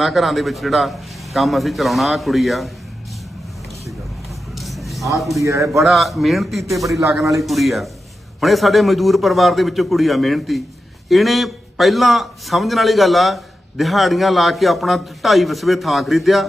ਤਿੰਨਾਂ ਘਰਾਂ ਦੇ ਵਿੱਚ ਜਿਹੜਾ ਕੰਮ ਅਸੀਂ ਚਲਾਉਣਾ ਆ ਕੁੜੀ ਆ। ਆ ਕੁੜੀ ਆ ਬੜਾ ਮਿਹਨਤੀ ਤੇ ਬੜੀ ਲਗਨ ਵਾਲੀ ਕੁੜੀ ਆ। ਹੁਣ ਇਹ ਸਾਡੇ ਮਜ਼ਦੂਰ ਪਰਿਵਾਰ ਦੇ ਵਿੱਚੋਂ ਕੁੜੀ ਆ, ਮਿਹਨਤੀ। ਇਹਨੇ ਪਹਿਲਾਂ ਸਮਝਣ ਵਾਲੀ ਗੱਲ ਆ, ਦਿਹਾੜੀਆਂ ਲਾ ਕੇ ਆਪਣਾ 2.5 ਵਸਵੇ ਥਾਂ ਖਰੀਦਿਆ।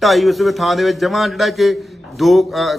2.5 ਵਸਵੇ ਥਾਂ ਦੇ ਵਿੱਚ ਜਮਾ ਜਿਹੜਾ ਕਿ ਦੋ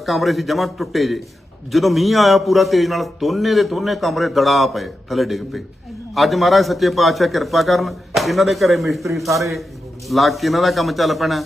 ਕਮਰੇ ਸੀ, ਜਮਾ ਟੁੱਟੇ ਜੇ। ਜਦੋਂ ਮੀਂਹ ਆਇਆ ਪੂਰਾ ਤੇਜ਼ ਨਾਲ, ਦੋਨੇ ਦੇ ਦੋਨੇ ਕਮਰੇ ਦੜਾ ਪਏ, ਥੱਲੇ ਡਿੱਗ ਪਏ। ਅੱਜ ਮਹਾਰਾਜ ਸੱਚੇ ਪਾਤਸ਼ਾਹ ਕਿਰਪਾ ਕਰਨ, ਇਹਨਾਂ ਦੇ ਘਰੇ ਮਿਸਤਰੀ ਸਾਰੇ ਲੱਗ ਕੇ ਇਹਨਾਂ ਦਾ ਕੰਮ ਚੱਲ ਪੈਣਾ।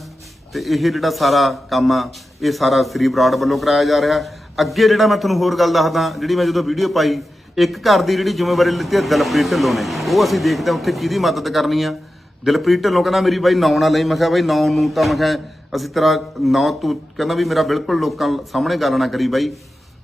ਤੇ ਇਹ ਜਿਹੜਾ ਸਾਰਾ ਕੰਮ ਆ, ਇਹ ਸਾਰਾ ਸ੍ਰੀ ਬਰਾੜ ਵੱਲੋਂ ਕਰਾਇਆ ਜਾ ਰਿਹਾ। ਅੱਗੇ ਜਿਹੜਾ ਮੈਂ ਤੁਹਾਨੂੰ ਹੋਰ ਗੱਲ ਦੱਸਦਾ, ਜਿਹੜੀ ਮੈਂ ਜਦੋਂ ਵੀਡੀਓ ਪਾਈ, ਇੱਕ ਘਰ ਦੀ ਜਿਹੜੀ ਜ਼ਿੰਮੇਵਾਰੀ ਲਿੱਤੀ ਹੈ ਦਿਲਪ੍ਰੀਤ ਢਿੱਲੋਂ ਨੇ। ਉਹ ਅਸੀਂ ਦੇਖਦੇ ਹਾਂ ਉੱਥੇ ਕਿਹਦੀ ਮਦਦ ਕਰਨੀ ਆ। ਦਿਲਪ੍ਰੀਤ ਢਿੱਲੋਂ ਕਹਿੰਦਾ, ਮੇਰੀ ਬਾਈ ਨੌ ਨਾ ਲਈ। ਮੈਂ ਕਿਹਾ, ਬਾਈ ਨੌ ਨੂੰ ਤਾਂ ਮੈਂ ਕਿਹਾ, ਅਸੀਂ ਤੇਰਾ ਨੌ ਤੂੰ ਕਹਿੰਦਾ ਵੀ ਮੇਰਾ ਬਿਲਕੁਲ ਲੋਕਾਂ ਸਾਹਮਣੇ ਗੱਲ ਨਾ ਕਰੀ ਬਾਈ।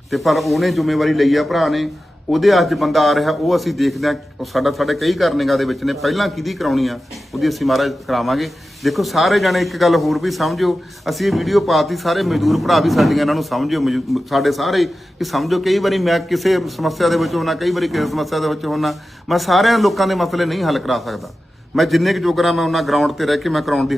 ਤੇ ਪਰ ਉਹਨੇ ਜ਼ਿੰਮੇਵਾਰੀ ਲਈ ਆ, ਭਰਾ ਨੇ। ਉਹਦੇ ਅੱਜ ਬੰਦਾ ਆ ਰਿਹਾ, ਉਹ ਅਸੀਂ ਦੇਖਦੇ ਆ ਉਹ ਸਾਡਾ, ਸਾਡੇ ਕਈ ਕਰਨਿੰਗਾਂ ਦੇ ਵਿੱਚ ਨੇ। ਪਹਿਲਾਂ ਕਿਹਦੀ ਕਰਾਉਣੀ ਆ? ਉਹਦੀ ਅਸੀਂ ਮਹਾਰਾਜ ਕਰਾਵਾਂਗੇ। ਦੇਖੋ, ਸਾਰੇ ਜਣੇ ਇੱਕ ਗੱਲ ਹੋਰ ਵੀ ਸਮਝਿਓ ਅਸੀਂ ਇਹ ਵੀਡੀਓ ਪਾਤੀ, ਸਾਰੇ ਮਜ਼ਦੂਰ ਭਰਾ ਵੀ ਸਾਡੀਆਂ ਇਹਨਾਂ ਨੂੰ ਸਮਝਿਓ ਮਜ਼ਦੂ- ਸਾਡੇ ਸਾਰੇ ਕਿ ਸਮਝੋ, ਕਈ ਵਾਰੀ ਮੈਂ ਕਿਸੇ ਸਮੱਸਿਆ ਦੇ ਵਿੱਚ ਹੋਣਾ ਕਈ ਵਾਰੀ ਕਿਸੇ ਸਮੱਸਿਆ ਦੇ ਵਿੱਚ ਹੋਣਾ ਮੈਂ ਸਾਰਿਆਂ ਲੋਕਾਂ ਦੇ ਮਸਲੇ ਨਹੀਂ ਹੱਲ ਕਰਾ ਸਕਦਾ। ਮੈਂ ਜਿੰਨੇ ਕੁ ਜੋਗਰਾ ਮੈਂ ਉਹਨਾਂ ਗਰਾਊਂਡ ਤੇ ਰਹਿ ਕੇ ਮੈਂ ਕਰਾਉਣ ਦੀ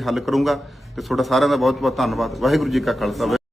ਹੱਲ ਕਰੂੰਗਾ। ਤੇ ਤੁਹਾਡਾ ਸਾਰਿਆਂ ਦਾ ਬਹੁਤ ਬਹੁਤ ਧੰਨਵਾਦ। ਵਾਹਿਗੁਰੂ ਜੀ ਕਾ ਖਾਲਸਾ। ਵਾਹਿਗੁਰੂ